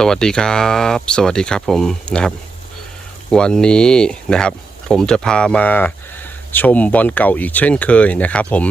สวัสดีครับ สวัสดีครับผมนะครับ วันนี้นะครับ ผมจะพามาชมบอลเก่าอีกเช่นเคยนะครับ ผม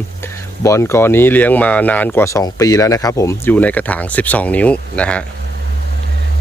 บอลกอนี้เลี้ยงมานานกว่า 2 ปีแล้วนะครับ ผมอยู่ในกระถาง 12 นิ้วนะฮะ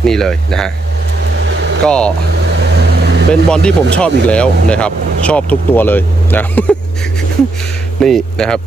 นี่เลยนะฮะก็เป็นบอลที่ผมชอบอีกแล้วนะครับ ชอบทุกตัวเลยนะนี่นะครับ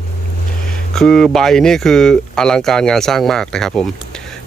คือใบนี่คืออลังการงานสร้างมากนะครับ ผม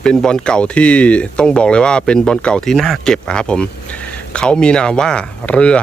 เป็นบอลเก่าที่ต้องบอกเลยว่าเป็นบอลเก่าที่น่าเก็บครับผมเขามีนามว่าเรือ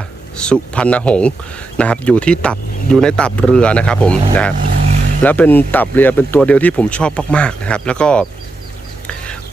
สุพรรณหงษ์นะครับ อยู่ที่ตับอยู่ในตับเรือนะครับผมนะฮะแล้วเป็นตับเรือเป็นตัวเดียวที่ผมชอบมากๆนะครับ แล้วก็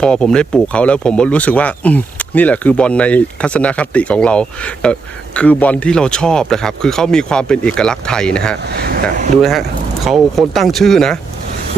พอผมได้ปลูกเขาแล้วผมก็รู้สึกว่าอืนี่แหละคือบอลในทัศนคติของเราเออคือบอลที่เราชอบนะครับ คือเขามีความเป็นเอกลักษณ์ไทยนะฮะนะดูนะฮะเขาคนตั้งชื่อนะ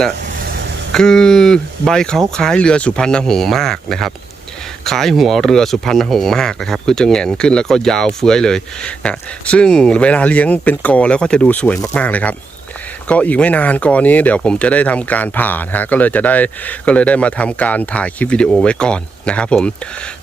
นะ คือใบเขาคล้ายเรือสุพรรณหงษ์มากนะครับ คล้ายหัวเรือสุพรรณหงษ์มากนะครับ คือจะแหงนขึ้นแล้วก็ยาวเฟื้อยเลยนะซึ่งเวลาเลี้ยงเป็นกอแล้วก็จะดูสวยมากๆเลยครับ ก็อีกไม่นานกอนี้เดี๋ยวผมจะได้ทำการผ่านะฮะก็เลยจะได้ก็เลยได้มาทำการถ่ายคลิปวิดีโอไว้ก่อนนะครับผม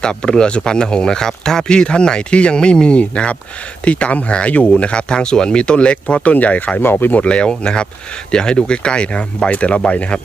ตับเรือสุพรรณหงษ์นะครับ ถ้าพี่ท่านไหนที่ยังไม่มีนะครับ ที่ตามหาอยู่นะครับ ทางสวนมีต้นเล็กเพราะต้นใหญ่ขายเหมาไปหมดแล้วนะครับ เดี๋ยวให้ดูใกล้ๆนะใบแต่ละใบนะครับ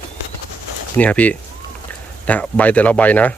นี่ยครับพี่นะใบแต่ละใบนะ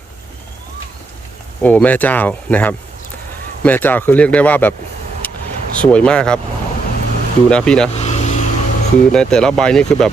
โอ้แม่เจ้านะครับ แม่เจ้าคือเรียกได้ว่าแบบสวยมากครับ ดูนะพี่นะ คือในแต่ละใบนี่คือแบบ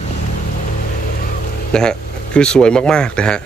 นะฮะคือสวยมากๆนะฮะ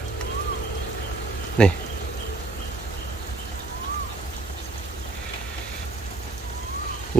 นี่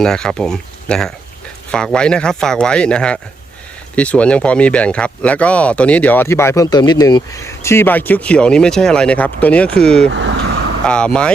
นะครับผมนะฮะฝากไว้นะครับ ฝากไว้นะฮะ ที่สวนยังพอมีแบ่งครับ แล้วก็ตัวนี้เดี๋ยวอธิบายเพิ่มเติมนิดนึง ที่ใบเขียวๆนี้ไม่ใช่อะไรนะครับ ตัวนี้ก็คืออ่าไม้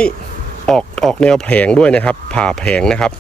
ออกออกแนวแผงด้วยนะครับ ผ่าแผงนะครับ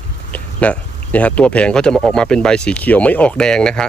นะนี่ฮะตัวแผงก็จะมาออกมาเป็นใบสีเขียวไม่ออกแดงนะคะ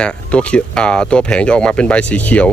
นะตัวเขียวอ่าตัวแผงจะออกมาเป็นใบสีเขียว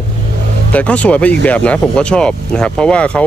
แต่ก็สวยไปอีกแบบนะ ผมก็ชอบนะครับเพราะว่าเขา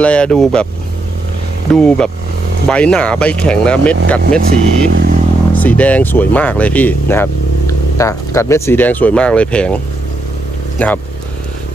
แลดูแบบดูแบบใบหนาใบแข็งนะเม็ดกัดเม็ดสี สีแดงสวยมากเลยพี่นะครับ นะกัดเม็ดสีแดงสวยมากเลยแผงนะครับ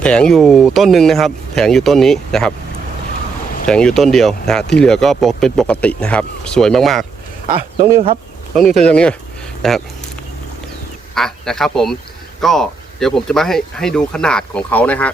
แผงอยู่ต้นหนึ่งนะครับ แผงอยู่ต้นนี้นะครับ แผงอยู่ต้นเดียวนะฮะที่เหลือก็ปกเป็นปกตินะครับ สวยมากๆอะน้องนิวครับน้องนิวเธอจากนี้นะครับอะนะครับ ผมก็เดี๋ยวผมจะมาให้ให้ดูขนาดของเขานะฮะ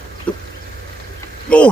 โอ้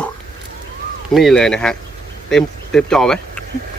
นี่เลยนะฮะเต็มเต็มจอไหม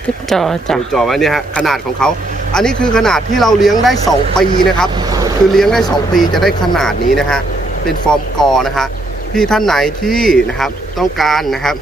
ติดจอจ้ะดูจอไว้เนี่ยฮะขนาดของเขาอันนี้คือขนาดที่เราเลี้ยงได้ 2 ปีนะครับ คือเลี้ยงได้ 2 ปีจะได้ขนาดนี้นะฮะ เป็นฟอร์มกอนะฮะ พี่ท่านไหนที่นะครับต้องการนะครับ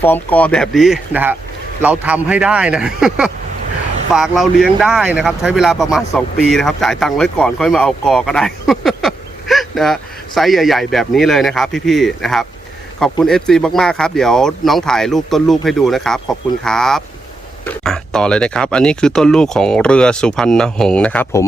ฟอร์มกอแบบนี้นะฮะ เราทำให้ได้นะฝากเราเลี้ยงได้นะครับ ใช้เวลาประมาณ 2 ปีนะครับ จ่ายตังค์ไว้ก่อนค่อยมาเอากอก็ได้นะฮะไซส์ใหญ่ ๆ แบบนี้เลยนะครับ พี่ๆนะครับ ขอบคุณ FC มากๆครับ เดี๋ยวน้องถ่ายรูปต้นรูปให้ดูนะครับ ขอบคุณครับ ต่อเลยนะครับ อันนี้คือต้นลูกของเรือสุพรรณหงษ์นะครับ ผม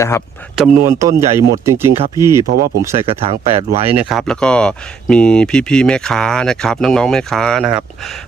นะครับจำนวนต้นใหญ่หมดจริง ๆ ครับพี่เพราะว่าผมใส่กระถาง 8 ไว้นะครับ แล้วก็มีพี่ๆแม่ค้านะครับ น้องๆแม่ค้านะครับ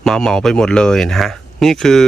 มาเหมาไปหมดเลยนะฮะนี่คือ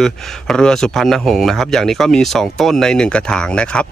เรือสุพรรณหงษ์นะครับ อย่างนี้ก็มี 2 ต้นใน 1 กระถางนะครับ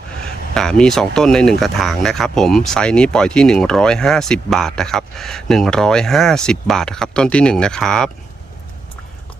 อ่ามี 2 ต้นใน 1 กระถางนะครับ ผมไซส์นี้ปล่อยที่ 150 บาทนะครับ150 บาทนะครับ ต้นที่ 1 นะครับ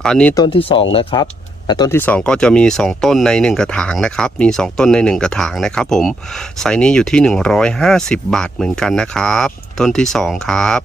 อันนี้ต้นที่ 2 นะครับ ต้นที่ 2 ก็จะมี 2 ต้นใน 1 กระถางนะครับ มี 2 ต้นใน 1 กระถางนะครับ ผม ไซส์นี้อยู่ที่ 150 บาทเหมือนกันนะครับ ต้นที่ 2 ครับ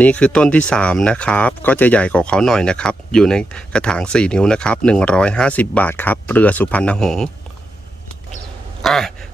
นี่คือต้นที่ 3 นะครับ ก็จะใหญ่กว่าเขาหน่อยนะครับ อยู่ในกระถาง 4 นิ้วนะครับ 150 บาทครับ เรือสุพรรณหงษ์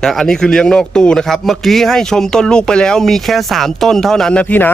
นะอันนี้คือเลี้ยงนอกตู้นะครับ เมื่อกี้ให้ชมต้นลูกไปแล้วมีแค่ 3 ต้นเท่านั้นนะพี่นะ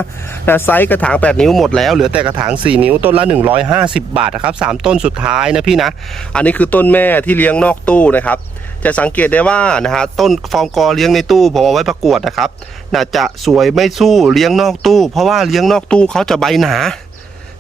นะไซส์กระถาง 8 นิ้วหมดแล้วเหลือแต่กระถาง 4 นิ้วต้นละ 150 บาทนะครับ3ต้นสุดท้ายนะพี่นะ อันนี้คือต้นแม่ที่เลี้ยงนอกตู้นะครับจะสังเกตได้ว่านะฮะต้นฟอร์มกอเลี้ยงในตู้ผมเอาไว้ประกวดนะครับนะจะสวยไม่สู้เลี้ยงนอกตู้ เพราะว่าเลี้ยงนอกตู้เขาจะใบหนา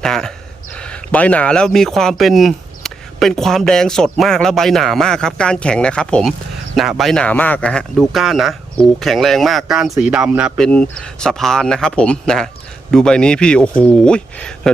นะใบหนาแล้วมีความเป็นเป็นความแดงสดมากแล้วใบหนามากครับ กานแข็งนะครับผม นะใบหนามากนะฮะดูก้านนะโหแข็งแรงมากก้านสีดำนะเป็นสะพานนะครับผมนะฮะดูใบนี้พี่โอ้โห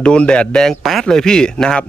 โดนแดดแดงแป๊ดเลยพี่นะครับ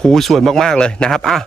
หูสวยมากๆเลยนะครับอะ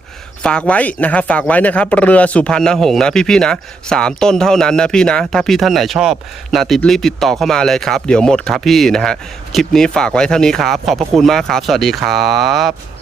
ฝากไว้นะครับฝากไว้นะครับเรือสุพรรณหงส์นะพี่ๆนะสามต้นเท่านั้นนะพี่นะ ถ้าพี่ท่านไหนชอบนะติดรีบติดต่อเข้ามาเลยครับ เดี๋ยวหมดครับพี่นะฮะคลิปนี้ฝากไว้เท่านี้ครับ ขอบพระคุณมากครับ สวัสดีครับ